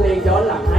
Đi 浪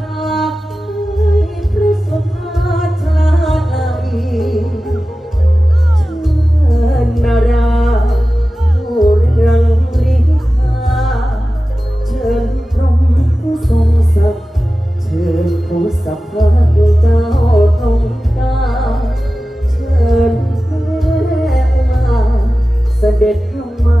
ด็จธรรมา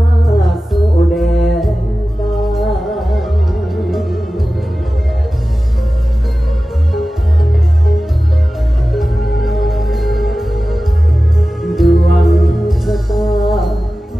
สู่แดนดาดวงชะตา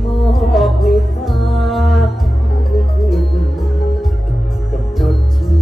มอบให้ฟ้าวิกิตกำหนดชี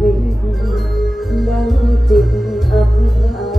วิตดังจิต Thank you.